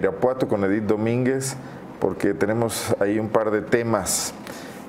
Irapuato con Edith Domínguez porque tenemos ahí un par de temas.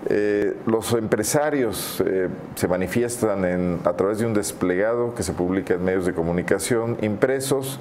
Eh, los empresarios eh, se manifiestan a través de un desplegado que se publica en medios de comunicación impresos.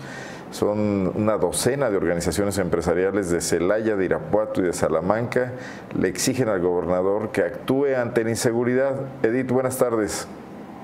Son una docena de organizaciones empresariales de Celaya, de Irapuato y de Salamanca. Le exigen al gobernador que actúe ante la inseguridad. Edith, buenas tardes.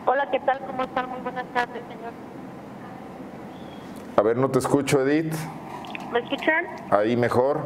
Hola, ¿qué tal? ¿Cómo están? Muy buenas tardes, señor. A ver, no te escucho, Edith. ¿Me escuchan? Ahí mejor.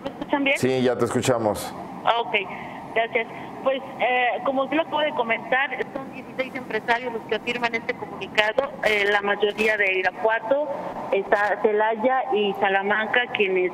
me escuchan bien? Sí, ya te escuchamos. Ah, ok, gracias. Pues, eh, como usted lo puede comentar, son 16 empresarios los que firman este comunicado, eh, la mayoría de Irapuato, está Celaya y Salamanca, quienes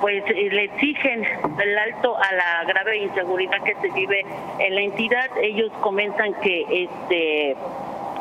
pues eh, le exigen el alto a la grave inseguridad que se vive en la entidad. Ellos comentan que este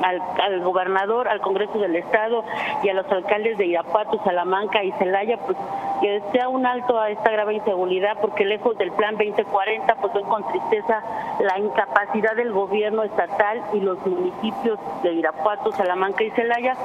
al, gobernador, al Congreso del Estado y a los alcaldes de Irapuato, Salamanca y Celaya, pues que sea un alto a esta grave inseguridad, porque lejos del plan 2040, pues ven con tristeza la incapacidad del gobierno estatal y los municipios de Irapuato, Salamanca y Celaya,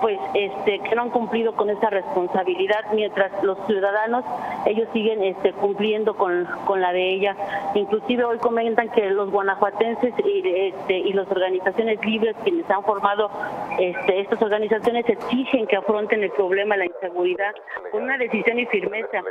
pues este que no han cumplido con esa responsabilidad, mientras los ciudadanos, ellos siguen este, cumpliendo con, con la de ella. Inclusive hoy comentan que los guanajuatenses y, este, y las organizaciones libres que se han formado este, estas organizaciones exigen que afronten el problema de la inseguridad con una decisión y firmeza.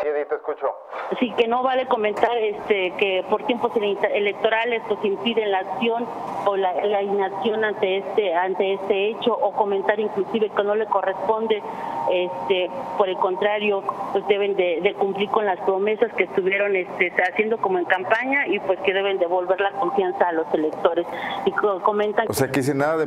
Sí, Edith, te escucho. Sí, que no vale comentar este, que por tiempos electorales pues impiden la acción o la, inacción ante este ante este hecho o comentar inclusive que no le corresponde este por el contrario pues deben de, cumplir con las promesas que estuvieron este, haciendo como en campaña y pues que deben devolver la confianza a los electores. Y comentan o sea que dice nada de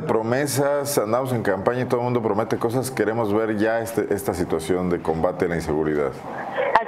promesas andamos en campaña y todo el mundo promete cosas queremos ver ya este, esta situación de combate a la inseguridad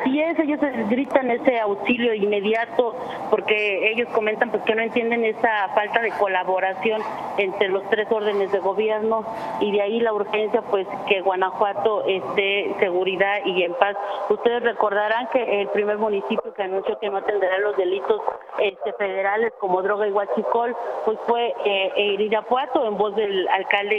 Así es, ellos gritan ese auxilio inmediato porque ellos comentan pues que no entienden esa falta de colaboración entre los tres órdenes de gobierno y de ahí la urgencia pues que Guanajuato esté seguridad y en paz. Ustedes recordarán que el primer municipio que anunció que no atenderá los delitos este, federales como droga y huachicol pues fue eh, Irapuato en voz del alcalde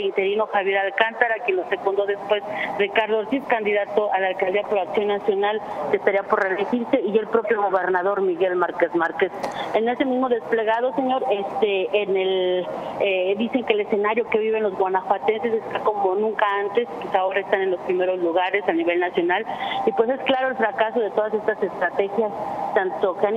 interino Javier Alcántara, quien lo secundó después Ricardo Ortiz, candidato a la alcaldía por Acción Nacional estaría por reelegirse y el propio gobernador Miguel Márquez Márquez. En ese mismo desplegado, señor, este, en el eh, dicen que el escenario que viven los guanajuatenses está como nunca antes, pues ahora están en los primeros lugares a nivel nacional y pues es claro el fracaso de todas estas estrategias, tanto que han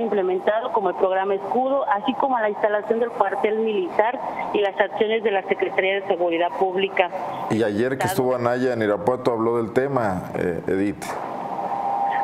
implementado como el programa Escudo, así como la instalación del cuartel militar y las acciones de la Secretaría de Seguridad Pública. Y ayer que estuvo Anaya en Irapuato habló del tema, eh, Edith.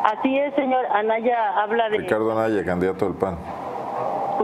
Así es, señor. Anaya habla de... Ricardo Anaya, candidato del PAN.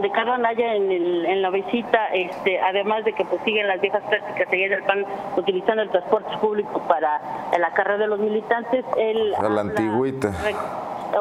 Ricardo Anaya en, el, en la visita, este, además de que pues, siguen las viejas prácticas allá del PAN utilizando el transporte público para la carrera de los militantes, él... A la antigüita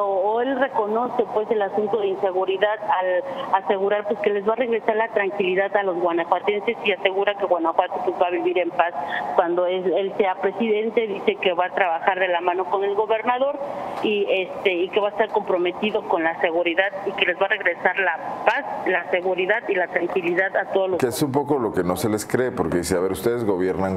o, él reconoce pues el asunto de inseguridad al asegurar pues que les va a regresar la tranquilidad a los guanajuatenses y asegura que Guanajuato pues va a vivir en paz cuando él sea presidente, dice que va a trabajar de la mano con el gobernador y este y que va a estar comprometido con la seguridad y que les va a regresar la paz, la seguridad y la tranquilidad a todos los Que es un poco lo que no se les cree, porque dice, a ver, ustedes gobiernan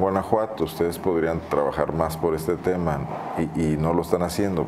Guanajuato, ustedes podrían trabajar más por este tema y, y no lo están haciendo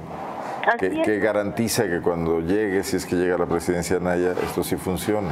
que, garantiza que cuando llegue, si es que llega a la presidencia Naya, esto sí funcione.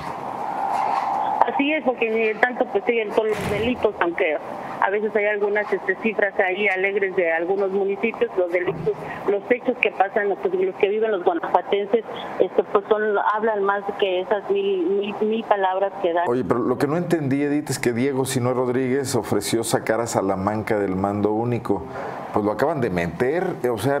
Así es, porque tanto pues siguen todos los delitos, aunque a veces hay algunas este, cifras ahí alegres de algunos municipios, los delitos, los hechos que pasan, los, que viven los guanajuatenses, este, pues son, hablan más que esas mil, mil, palabras que dan. Oye, pero lo que no entendí, Edith, es que Diego Sino Rodríguez ofreció sacar a Salamanca del mando único. Pues lo acaban de meter, o sea,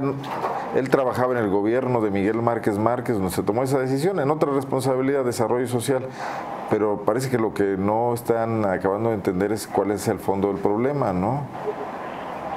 él trabajaba en el gobierno de Miguel Márquez Márquez, donde se tomó esa decisión, en otra responsabilidad, desarrollo social pero parece que lo que no están acabando de entender es cuál es el fondo del problema, ¿no?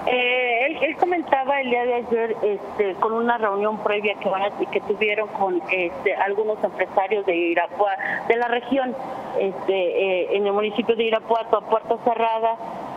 Eh, él, comentaba el día de ayer este, con una reunión previa que van a, que tuvieron con este, algunos empresarios de Irapuato, de la región, este, eh, en el municipio de Irapuato, a puerta cerrada,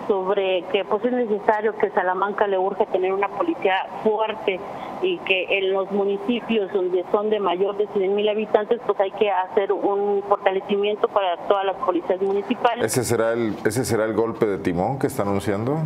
sobre que pues es necesario que Salamanca le urge tener una policía fuerte y que en los municipios donde son de mayor de 100 mil habitantes, pues hay que hacer un fortalecimiento para todas las policías municipales. ¿Ese será el, ese será el golpe de timón que está anunciando?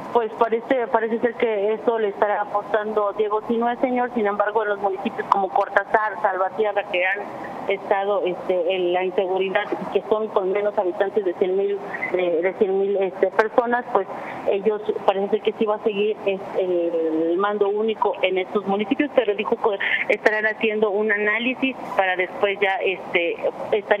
Pues parece parece ser que eso le estará apostando Diego si no es señor, sin embargo en los municipios como Cortázar, Salvatierra, que han estado este, en la inseguridad y que son con menos habitantes de 100 mil de, 100, este, personas, pues ellos parece ser que sí va a seguir el mando único en estos municipios, pero dijo que estarán haciendo un análisis para después ya este, estar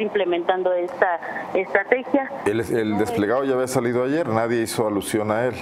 implementando esta estrategia. El desplegado ya había salido ayer, nadie hizo alusión a él.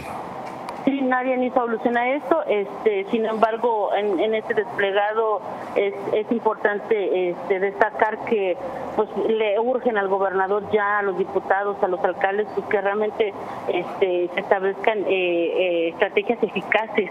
Sí, nadie hizo alusión a esto. Este, sin embargo, en, este desplegado es, es importante este, destacar que pues le urgen al gobernador ya, a los diputados, a los alcaldes, pues que realmente este, se establezcan eh, eh, estrategias eficaces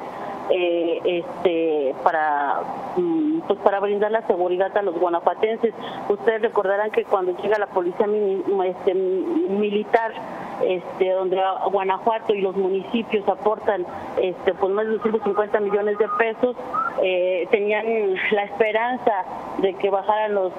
eh, este, para mm, pues para brindar la seguridad a los guanajuatenses. Ustedes recordarán que cuando llega la policía este, militar, este, donde Guanajuato y los municipios aportan este, pues más de 250 millones de pesos, eh, tenían la esperanza de que bajaran los,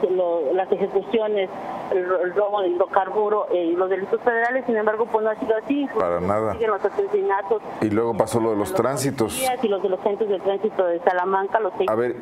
las ejecuciones, el, robo del hidrocarburo eh, y los delitos federales, sin embargo, pues no ha sido así. Para nada. los asesinatos. Y luego pasó lo de los, tránsitos. Y los de los centros de tránsito de Salamanca, los A ver,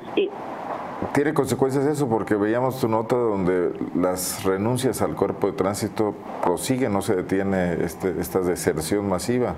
tiene consecuencias eso porque veíamos tu nota donde las renuncias al cuerpo de tránsito prosiguen, no se detiene este, esta deserción masiva.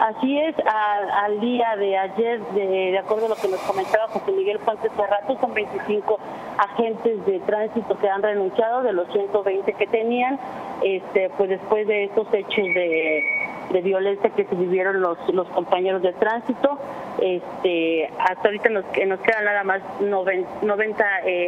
Así es, al día de ayer, de, acuerdo a lo que nos comentaba José Miguel Fuentes Cerrato, son 25 agentes de tránsito que han renunciado de los 120 que tenían, este, pues después de estos hechos de, violencia que se vivieron los, los compañeros de tránsito. Este, hasta ahorita nos, nos quedan nada más 90,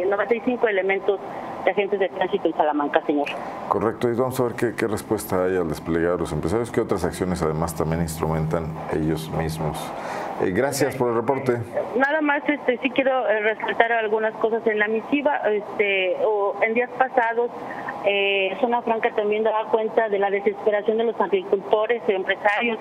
95 eh, elementos de agentes de tránsito en Salamanca, señor. Correcto, y vamos a ver qué, respuesta hay al desplegar los empresarios, qué otras acciones además también instrumentan ellos mismos. Eh, gracias por el reporte. Nada más, este, sí quiero eh, resaltar algunas cosas en la misiva. Este, en días pasados, eh, Zona Franca también daba cuenta de la desesperación de los agricultores y empresarios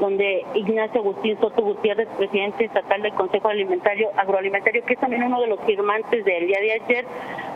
donde Ignacio Agustín Soto Gutiérrez, presidente estatal del Consejo Alimentario Agroalimentario, que es también uno de los firmantes del día de ayer,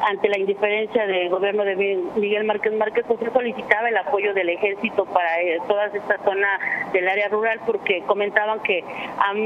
ante la indiferencia del gobierno de Miguel Márquez Márquez, pues él solicitaba el apoyo del ejército para eh, toda esta zona del área rural, porque comentaban que han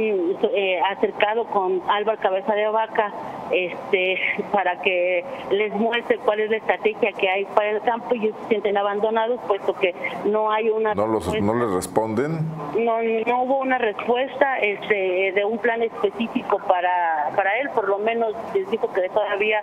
eh, acercado con Álvaro Cabeza de Vaca este, para que les muestre cuál es la estrategia que hay para el campo y se sienten abandonados, puesto que no hay una... ¿No, los, ¿no les responden? no, no hubo una respuesta este, de un plan específico para, para él, por lo menos les dijo que todavía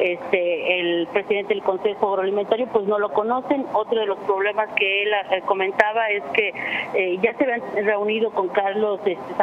este, el presidente del Consejo Agroalimentario pues no lo conocen. Otro de los problemas que él eh, comentaba es que eh, ya se habían reunido con Carlos este,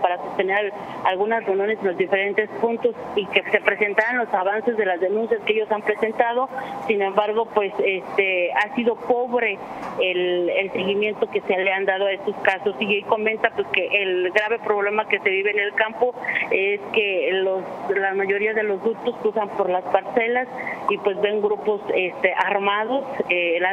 para sostener algunas reuniones en los diferentes puntos y que se presentaran los avances de las denuncias que ellos han presentado. Sin embargo, pues este, ha sido pobre el, seguimiento que se le han dado a estos casos y comenta pues que el grave problema que se vive en el campo es que los, la mayoría de los ductos cruzan por las parcelas y pues ven grupos este, armados, eh, la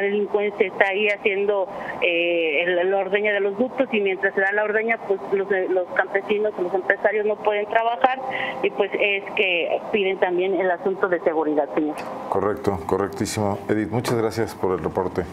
delincuencia está ahí haciendo eh, la ordeña de los ductos y mientras se da la ordeña pues los, los campesinos, los empresarios no pueden trabajar y pues es que piden también el asunto de seguridad, señor. Correcto, correctísimo. Edith, muchas gracias por el reporte.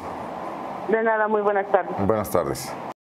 De nada, muy buenas tardes. Buenas tardes.